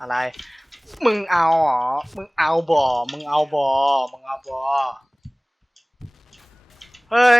อะไร มึงเอาเหรอ มึงเอาบ่อ มึงเอาบ่อ มึงเอาบ่เฮ้ย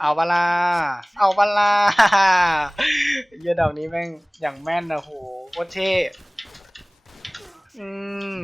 เอาบลา เอาบลาเยอะเดอกนี้แม่งอย่างแม่นนะโหโคตรเท่อืม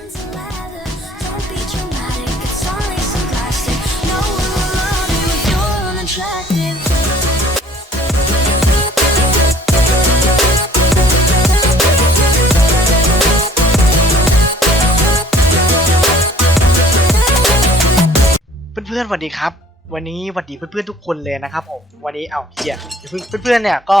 พื่อนๆสวัสดีครับ วันนี้สวัสดีเพื่อนๆทุกคนเลยนะครับผมวันนี้เอาเฮียเดี๋ยวเพื่อนๆเนี่ยก็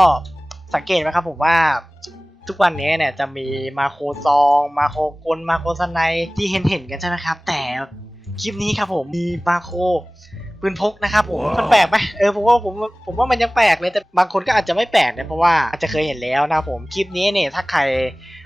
สังเกตไหมครับผมว่าทุกวันนี้เนี่ยจะมีมาโคซอง มาโคกลมาโคสไนที่เห็นเห็นๆกันใช่ไหมครับ แต่คลิปนี้ครับผมมีมาโค ปืนพกนะครับผมมันแปลกไหมเออผมว่าผมผมว่ามันยังแปลกเลยแต่บางคนก็อาจจะไม่แปลกนะเพราะว่าอาจจะเคยเห็นแล้วนะครับผมคลิปนี้เนี่ยถ้าใคร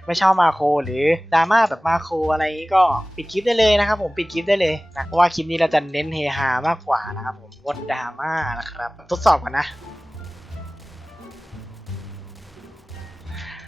ไม่ชอบมาโครหรือดราม่าแบบมาโครอะไรนี้ก็ปิดคลิปได้เลยนะครับผมปิดคลิปได้เลยนะเพราะว่าคลิปนี้เราจะเน้นเฮฮามากกว่านะครับผมงดดราม่านะครับทดสอบกันนะ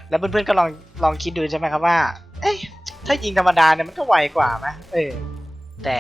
แล้วเพื่อนๆก็ลองลองคิดดูใช่ไหมครับว่า เอ้ยถ้ายิงธรรมดาเนี่ยมันก็ไวกว่าไหมเออแต่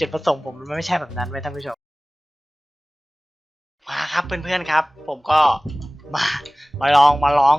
จุดประสงค์ผมมันไม่ใช่แบบนั้นไว้ยท่านผู้ชมมาครับเพื่อนๆครับ ผมก็มามาลองมาลอง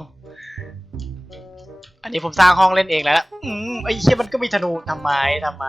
อันนี้ผมสร้างห้องเล่นเองแล้วอืมไอ้เชี่ยมันก็มีธนูทำไมทำไม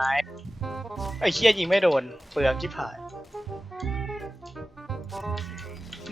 ไอ้เชี่ยยิงไม่โดนเปลืองชิบหาย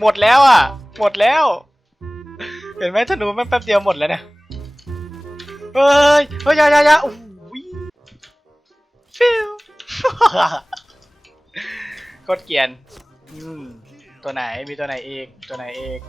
หมดแล้วอะ หมดแล้ว เห็นไหมธนูแม่งแป๊บเดียวหมดแล้วเนี่ยเฮ้ยเฮ้ยยายายาโอ้โหฟิว โคตรเกรียนอืมตัวไหนมีตัวไหนเอกตัวไหนเอก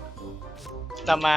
ทำไม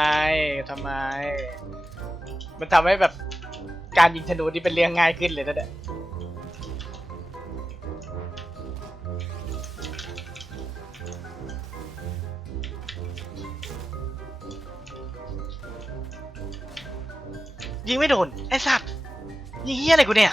ทำไม มันทำให้แบบการยิงธนูนี่เป็นเรื่องง่ายขึ้นเลยนะเนี่ยยิงไม่โดน ไอ้สัตว์ยิงเฮี้ยอะไรกูเนี่ย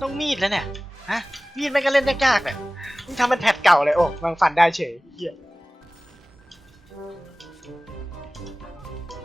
ต้องมีดแล้วเนี่ย ฮะมีดแม่งก็เล่นยากๆเนี่ยมึงทำเป็นแพทเก่าเลยโอ้มังฟันได้เฉยเฮี้ย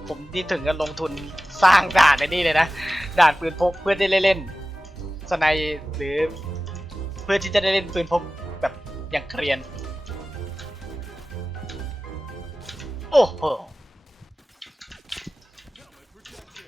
ผมนี่ถึงกับลงทุนสร้างด่านในนี่เลยนะ ด่านปืนพกเพื่อได้เล่นๆสไนหรือเพื่อที่จะได้เล่นปืนพกแบบอย่างเกรียน โอ้โห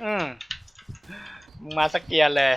อืมมึงมาสักเกียร์เลย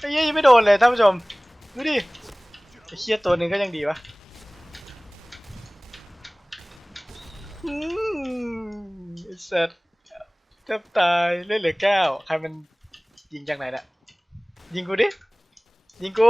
ไอ้ เหี้ยยังไม่โดนเลยท่านผู้ชมดูดิไอ้เชี่ยตัวหนึ่งก็ยังดีวะอืมไอ้สัตว์แทบตายเล่นเหลือเก้าใครมันยิงจากไหนน่ะยิงกูดิยิงกู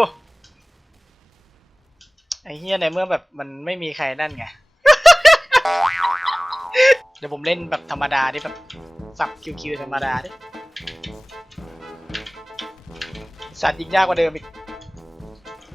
ไอ้เฮียในเมื่อแบบมันไม่มีใครนั่นไง เดี๋ยวผมเล่นแบบธรรมดาดิแบบสับคิวๆธรรมดาดิ สัตว์ยิงยากกว่าเดิมอีก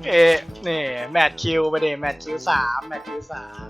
เอ๊ะนี่แมตช์คิวไปเดแมตช์คิวสามแมตช์คิวสาม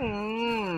อืม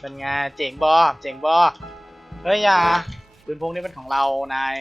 เป็นไงเจ๋งบอเจ๋งบอเฮ้ยอย่าปืนพกนี่เป็นของเรา นาย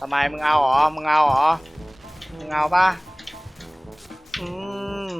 ทำไมมึงเอาหรอ มึงเอาหรอ มึงเอาปะ อืม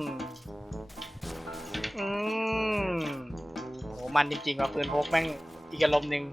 อืมโหมันจริงๆว่ะปืนพกแม่งอีกอารมณ์หนึ่ง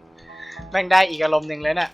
แม่งได้อีกอารมณ์หนึ่งเลยเนี่ย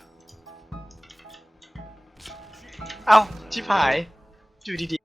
เอ้า ชิบหาย อยู่ดีๆ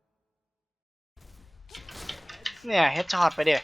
เนี่ยเฮดช็อตไปเด็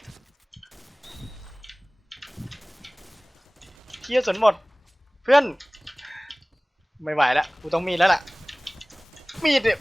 เคลียร์สนหมด เพื่อน ไม่ไหวแล้วกูต้องมีแล้วล่ะ มีดเนี่ย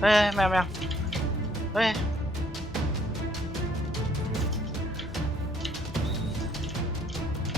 เฮ้ยแมวแมวเฮ้ย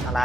อะไร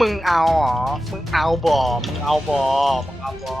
มึงเอาเหรอ มึงเอาบ่อมึงเอาบ่อมึงเอาบ่อ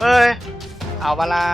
เฮ้ย เอาบลา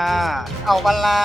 เอาบลา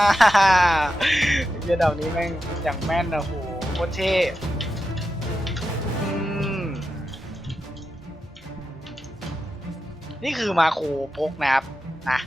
เหี้ยดอกนี้แม่งอย่างแม่นนะโหโคตรเท่นี่คือมาโคพกนะครับ นะ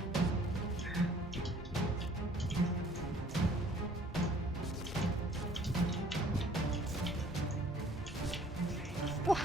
โอ้โห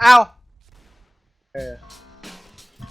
เอาเออ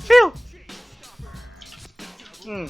ฟิวอืม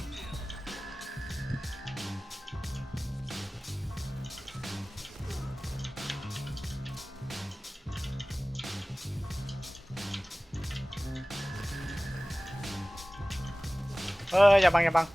เอออย่าบังอย่าบัง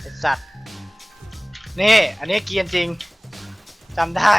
ไอสัตว์ นี่ อันนี้เกียนจริงจำได้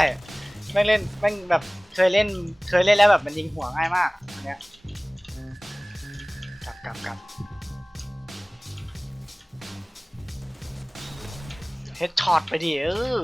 แม่งเล่นแม่งแบบเคยเล่นเคยเล่นแล้วแบบมันยิงหัวง่ายมากอันเนี้ยกลับกลับกลับเฮดช็อตไปดิเออ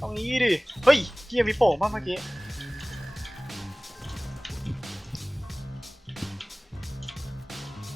ตรงนี้ดิ เฮ้ยเฮียมีโป่งป่ะเมื่อกี้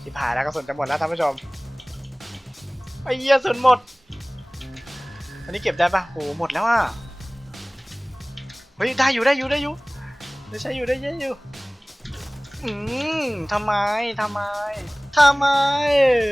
ที่ผ่านแล้วก็สุนจะหมดแล้วท่านผู้ชมไอ้เหี้ยสุนหมด อันนี้เก็บได้ปะโหหมดแล้วอะเฮ้ยได้อยู่ได้อยู่ได้อยู่ได้ใช้อยู่ได้เยอะอยู่อืมทำไมทำไมทำไม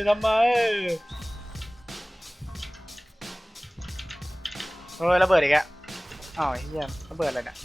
ทำไมเฮ้ยระเบิดอีกอะอ้าวไอ้เฮียระเบิดอะไรเนี่ย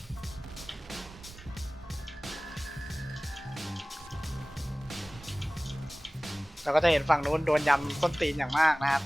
เราก็จะเห็นฝั่งนู้นโดนยำส้นตีนอย่างมากนะครับ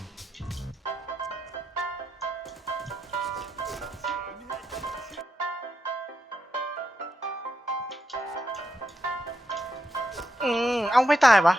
อืม เอาไม่ตายวะ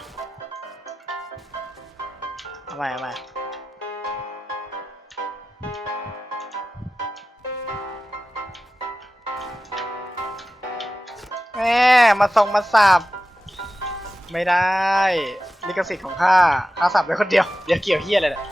เอาไปเอาไปแม่มาส่งมาสับไม่ได้ ลิขสิทธิ์ของข้าข้าสับไว้คนเดียว เดี๋ยวเกี่ยวเฮียอะไรเนี่ย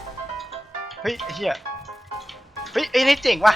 เฮ้ยเฮียเฮ้ยไอ้นี่เจ๋งว่ะ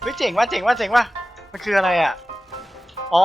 เฮ้ยเจ๋งว่ะเจ๋งว่ะเจ๋งว่ะมันคืออะไรอะ อ๋อ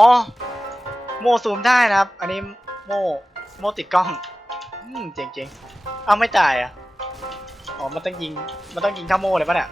โมซูมได้นะครับ อันนี้โมโมติดกล้อง อืมเจ๋งเจ๋งเอาไม่จ่ายอะ อ๋อ มันต้องยิง มันต้องยิงเข้าโมเลยปะเนี่ย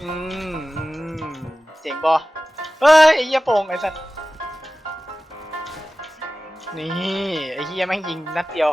อืมอืมเจ๋งบอ เฮ้ยไอ้เหี้ยโป่งไอ้สัตว์นี่ไอ้เหี้ยแม่งยิงนัดเดียว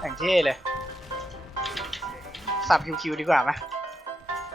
อย่างเท่เลยสับคิวคิวดีกว่าไหม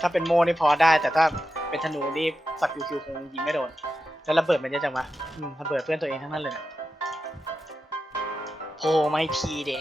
ถ้าเป็นโมนี่พอได้ แต่ถ้าเป็นธนูนี่สับคิวคิวคงยิงไม่โดนแล้วระเบิดมันเยอะจังวะอืมระเบิดเพื่อนตัวเองทั้งนั้นเลยนี่ยโพไม่ทีเด๋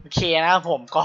โอเคนะครับผมก็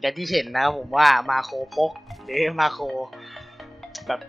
อย่างที่เห็นนะครับผมว่ามาโคปกหรือมาโค แบบ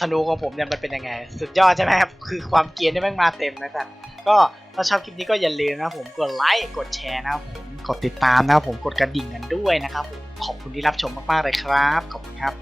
ธนูของผมเนี่ยมันเป็นยังไง สุดยอดใช่ไหมครับคือความเกียนที่แม่งมาเต็มนะครับก็ถ้าชอบคลิปนี้ก็อย่าลืมนะครับผมกดไลค์กดแชร์นะครับผมกดติดตามนะครับผมกดกระดิ่งกันด้วยนะครับผมขอบคุณที่รับชมมากๆเลยครับขอบคุณครับ